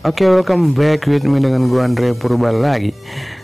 Oke, okay, welcome back with me dengan gua Andre Purba lagi.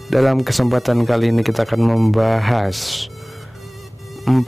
Dalam kesempatan kali ini kita akan membahas 4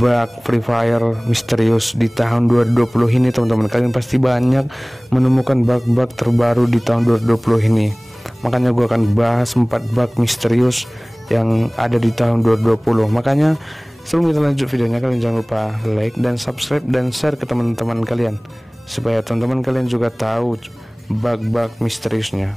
bug Free Fire misterius di tahun 2020 ini, teman-teman. Kalian pasti banyak menemukan bug-bug terbaru di tahun 2020 ini. Makanya gua akan bahas 4 bug misterius yang ada di tahun 2020. Makanya sebelum kita lanjut videonya kalian jangan lupa like dan subscribe dan share ke teman-teman kalian supaya teman-teman kalian juga tahu bug-bug misteriusnya.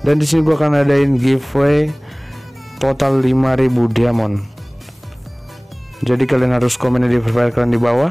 Dan di sini gua akan adain giveaway total 5000 diamond. Jadi kalian harus komen di profile kalian di bawah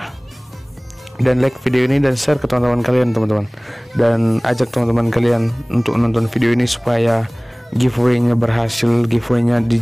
dan like video ini dan share ke teman-teman kalian teman-teman. Dan ajak teman-teman kalian untuk nonton video ini supaya giveaway-nya berhasil giveaway-nya di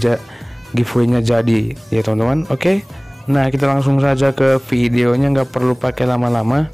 giveaway-nya jadi ya teman-teman. Oke? Okay? nah kita langsung saja ke videonya nggak perlu pakai lama-lama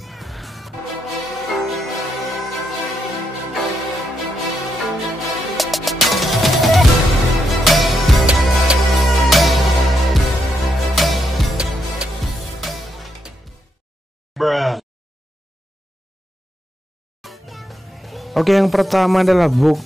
Oke yang pertama adalah book.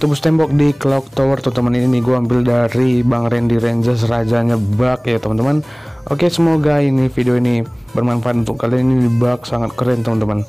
Tembus tembok di clock tower teman-teman. Ini gue ambil dari Bang Randy Rangers rajanya bug ya teman-teman. Oke semoga ini video ini bermanfaat untuk kalian. Ini bug sangat keren teman-teman.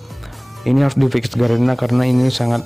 Ini harus di fix karena karena ini sangat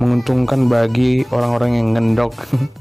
menguntungkan bagi orang-orang yang ngendok.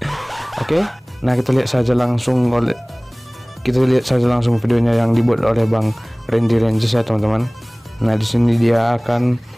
Oke nah kita lihat saja langsung oleh kita lihat saja langsung videonya yang dibuat oleh Bang Randy Rangers ya teman-teman. Nah di sini dia akan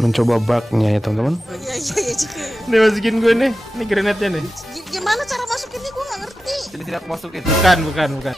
mencoba bugnya ya teman-teman. Iya iya iya nih masukin gue nih. Ini granatnya nih. Gimana cara masukinnya? Gue gak ngerti. Jadi tidak masukin. Bukan bukan bukan.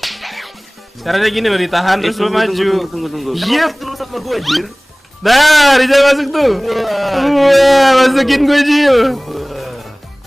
Caranya gini loh ditahan terus lo maju. tunggu tunggu tunggu. Iya terus sama gue jir? Dah, Rizal masuk tuh. Wah, masukin gue Jil.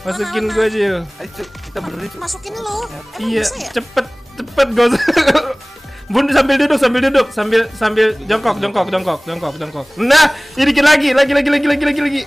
Masukin gue Jil. Ayo kita benerin. Masukin lo. Iya, cepet, cepet gue. Bun sambil duduk, sambil duduk, sambil sambil jongkok, jongkok, jongkok, jongkok, jongkok. Nah, ini dikit lagi, lagi, lagi, lagi, lagi, lagi, lagi,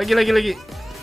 lagi, lagi, lagi.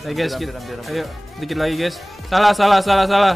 Ayo guys, kita, ayo dikit lagi guys. Salah, salah, salah, salah.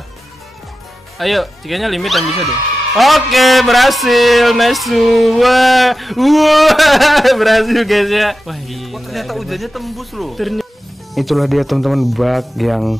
Ayo, cikanya limit yang bisa deh. Oke, berhasil, nice, wah, wah, berhasil guys ya. Wah, gila. Wah, ternyata hujannya tembus loh. Ternyata. Itulah dia teman-teman bug yang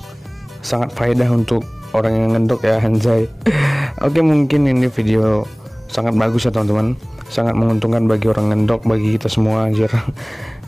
sangat faedah untuk orang yang ngendok ya Hanzai. Oke, mungkin ini video sangat bagus ya teman-teman. Sangat menguntungkan bagi orang ngendok bagi kita semua anjir.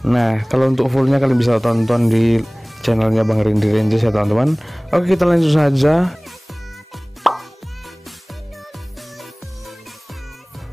Nah kalau untuk fullnya kalian bisa tonton di channelnya Bang Rindi Rangers ya teman-teman. Oke kita lanjut saja.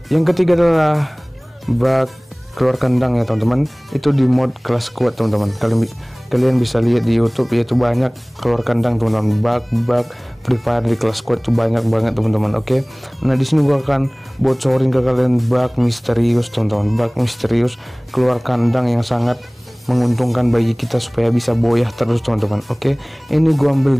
Yang ketiga adalah bug keluar kandang ya teman-teman. Itu di mode kelas kuat teman-teman. Kalian kalian bisa lihat di YouTube yaitu banyak keluar kandang teman-teman. Bug bug Free Fire di kelas squad itu banyak banget teman-teman. Oke. Nah di sini gua akan bocorin ke kalian bug misterius teman-teman bug misterius keluar kandang yang sangat menguntungkan bagi kita supaya bisa boyah terus teman-teman oke okay? ini gua ambil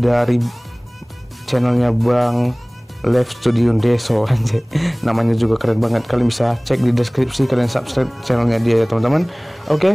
dari channelnya Bang Live Studio Deso anjay namanya juga keren banget kalian bisa cek di deskripsi kalian subscribe channelnya dia ya teman-teman oke okay?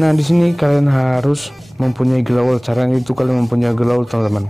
nah di sini kalian harus mempunyai glow caranya itu kalian mempunyai glow teman-teman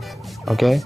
oke okay?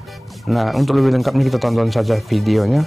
Nah, untuk lebih lengkapnya kita tonton saja videonya.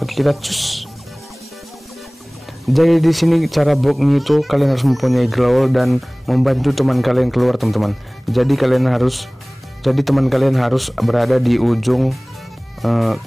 Oke, kita cus. Jadi di sini cara booknya itu kalian harus mempunyai growl dan membantu teman kalian keluar teman-teman. Jadi kalian harus jadi teman kalian harus berada di ujung uh,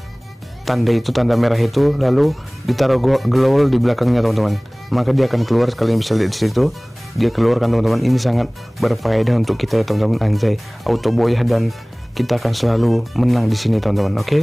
tanda itu tanda merah itu lalu ditaruh growl di belakangnya teman-teman. Maka dia akan keluar kalian bisa lihat di situ. Dia keluar kan teman-teman. Ini sangat berfaedah untuk kita ya teman-teman anjay. Auto boyah dan kita akan selalu menang di sini teman-teman oke okay?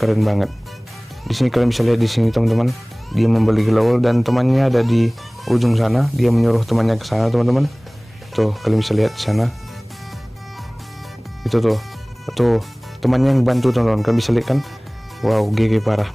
keren banget di sini kalian bisa lihat di sini teman-teman. Dia membeli glowal dan temannya ada di ujung sana. Dia menyuruh temannya ke sana teman-teman. Tuh kalian bisa lihat sana. Itu tuh. Tuh temannya yang bantu teman-teman. Kalian bisa lihat kan? Wow GG parah.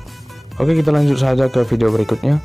Oke kita lanjut saja ke video berikutnya.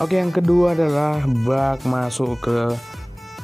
Oke yang kedua adalah bak masuk ke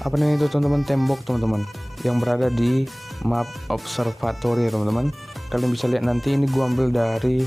apa namanya itu teman-teman? Tembok teman-teman. Yang berada di map observatory teman-teman. Kalian bisa lihat nanti ini gua ambil dari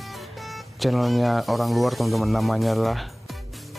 channelnya orang luar teman-teman. Namanya adalah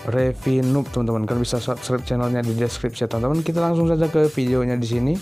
Revinub teman-teman. Kalian bisa subscribe channelnya di deskripsi teman-teman. Kita langsung saja ke videonya di sini.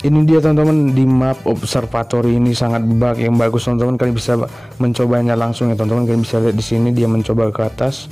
Ini dia teman-teman di map observatory ini sangat bug yang bagus teman-teman. Kalian bisa mencobanya langsung ya teman-teman. Kalian bisa lihat di sini dia mencoba ke atas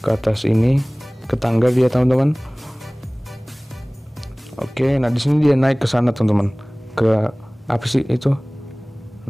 ke atas ini ke tangga dia teman-teman oke nah di sini dia naik ke sana teman-teman. Ke apa sih itu?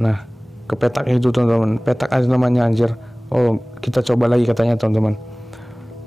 Nah ke petak itu teman-teman. Petak aja namanya anjir. Oh kita coba lagi katanya teman-teman.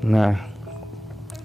Nah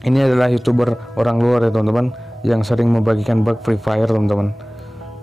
ini adalah youtuber orang luar ya teman-teman yang sering membagikan bug Free Fire teman-teman.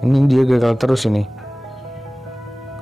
Ini dia gagal terus ini.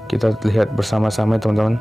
Kita lihat bersama-sama teman-teman.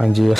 Anjir.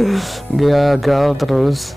Gagal terus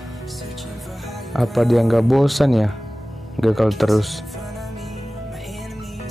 apa dia nggak bosan ya? Gagal terus.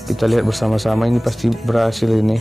Kita lihat bersama-sama ini pasti berhasil ini.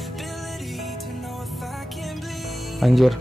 Anjir.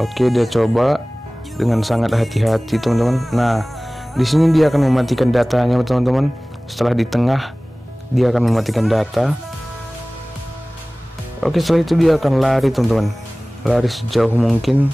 Oke dia coba dengan sangat hati-hati teman-teman. Nah di sini dia akan mematikan datanya teman-teman. Setelah di tengah dia akan mematikan data. Oke setelah itu dia akan lari teman-teman. Lari sejauh mungkin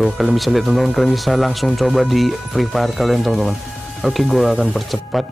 Tuh kalian bisa lihat teman-teman Kalian bisa langsung coba di Free Fire kalian teman-teman. Oke gue akan percepat.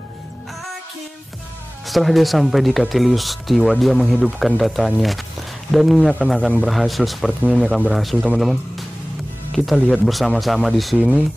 Setelah dia sampai di Catilius Tiwa Dia menghidupkan datanya. Dan ini akan akan berhasil Sepertinya ini akan berhasil teman-teman. Kita lihat bersama-sama di sini.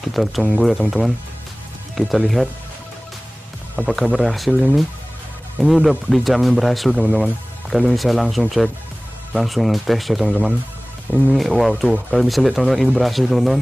Kita tunggu ya teman-teman. Kita lihat Apakah berhasil ini. Ini udah dijamin berhasil teman-teman. Kalian bisa langsung cek langsung tes ya teman-teman ini wow tuh. Kalian bisa lihat teman-teman ini berhasil teman-teman.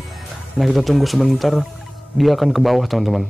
Nah kita tunggu sebentar. Dia akan ke bawah teman-teman.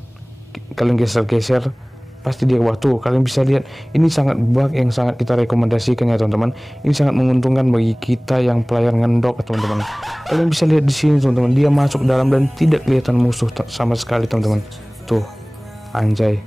Kalian geser-geser pasti dia tuh kalian bisa lihat ini sangat bug yang sangat kita rekomendasikan ya teman-teman. Ini sangat menguntungkan bagi kita yang player ngendok teman-teman. Kalian bisa lihat di sini teman-teman. Dia masuk dalam dan tidak kelihatan musuh sama sekali teman-teman. Tuh anjay.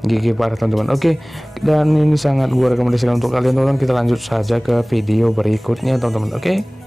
Gigi parah teman-teman. Oke dan ini sangat gua rekomendasikan untuk kalian teman-teman. Kita lanjut saja ke video berikutnya teman-teman. Oke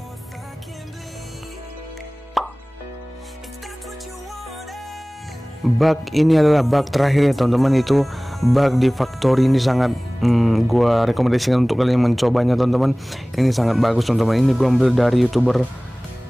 bug ini adalah bug terakhir ya teman-teman. Itu bug di factory ini sangat hmm, gua rekomendasikan untuk kalian mencobanya teman-teman. Ini sangat bagus teman-teman. Ini gua ambil dari youtuber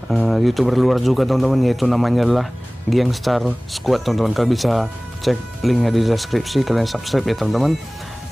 uh, youtuber luar juga teman-teman yaitu namanya adalah Gangstar Squad teman-teman. Kalian bisa cek linknya di deskripsi. Kalian subscribe ya teman-teman.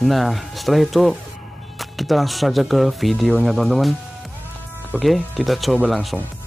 Nah setelah itu kita langsung saja ke videonya teman-teman. Oke kita coba langsung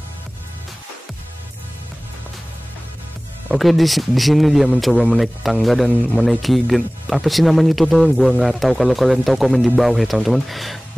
Oke di, di sini dia mencoba menaik tangga dan menaiki gen, apa sih namanya itu teman? Gua nggak tahu. Kalau kalian tahu komen di bawah ya teman-teman.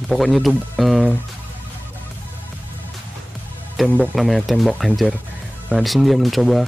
Pokoknya itu uh, tembok namanya tembok anjir. Nah di sini dia mencoba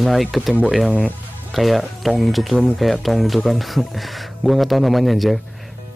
naik ke tembok yang kayak tong itu tuh kayak tong itu kan. Gua nggak tahu namanya aja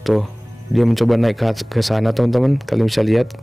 tuh dia mencoba naik ke, ke sana teman-teman. Kalian bisa lihat.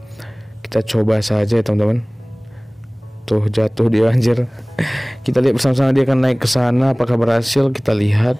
Kita coba saja ya teman-teman tuh jatuh dia anjir. Kita lihat bersama-sama dia akan naik ke sana. Apakah berhasil? Kita lihat.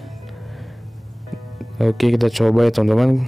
Oke kita coba ya teman-teman.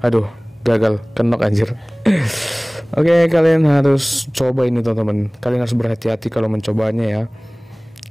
Aduh gagal. Kenok anjir. Oke kalian harus coba ini teman-teman. Kalian harus berhati-hati kalau mencobanya ya.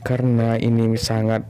Karena ini sangat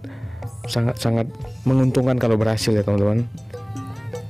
sangat sangat menguntungkan kalau berhasil ya teman-teman.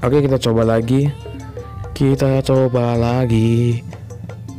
Oke kita coba lagi. Kita coba lagi.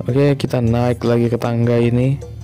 Oke kita naik lagi ke tangga ini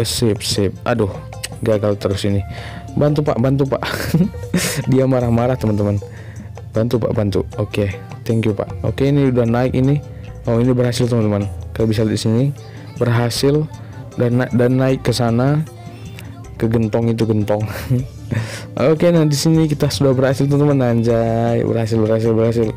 oh, sip sip. Aduh gagal terus ini. Bantu pak bantu pak. Dia marah-marah teman-teman. Bantu pak bantu. Oke okay. thank you pak. Oke okay, ini udah naik ini. Oh ini berhasil teman-teman. Kalau bisa di sini berhasil dan na dan naik ke sana ke gentong itu gentong. Oke okay, nah di sini kita sudah berhasil teman-teman. Anjay berhasil berhasil berhasil.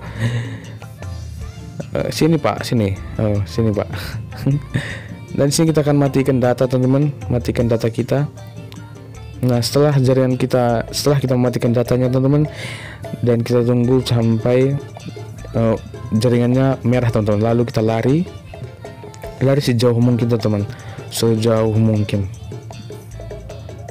Uh, sini pak sini. Oh sini pak dan sini kita akan matikan data teman-teman. Matikan data kita. Nah setelah jaringan kita setelah kita mematikan datanya teman-teman dan kita tunggu sampai uh, jaringannya merah teman-teman. Lalu kita lari. Lari sejauh mungkin teman-teman. Sejauh mungkin.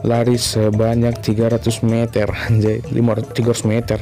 Lari sebanyak 300 meter anjay. 300 meter.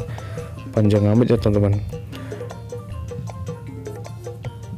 Panjang amat ya teman-teman.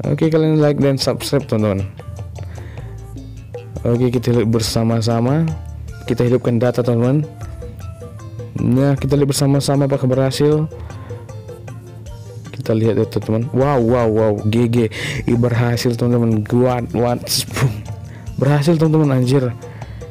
Oke kalian like dan subscribe teman-teman Oke kita lihat bersama-sama. Kita hidupkan data teman-teman. Nah kita lihat bersama-sama apakah berhasil. Kita lihat ya teman-teman wow wow wow. GG berhasil teman-teman. Gua what berhasil teman-teman anjir.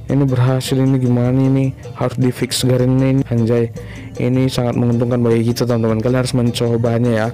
Ini berhasil ini gimana ini? Harus di fix garingnya ini. Anjay. Ini sangat menguntungkan bagi kita teman-teman. Kalian harus mencobanya ya.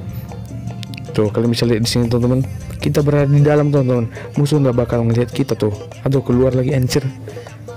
Tuh kalian bisa lihat di sini teman-teman kita berada di dalam teman-teman musuh nggak bakal ngelihat kita tuh. Aduh keluar lagi anjir.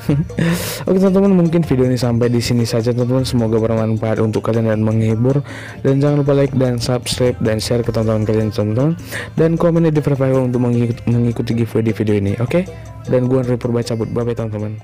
Oke teman-teman mungkin video ini sampai di sini saja teman-teman semoga bermanfaat untuk kalian dan menghibur. Dan jangan lupa like dan subscribe dan share ke teman-teman kalian teman-teman dan komen di Fire untuk mengikuti, giveaway di video ini oke? Dan gua Andre Purba cabut bye bye teman-teman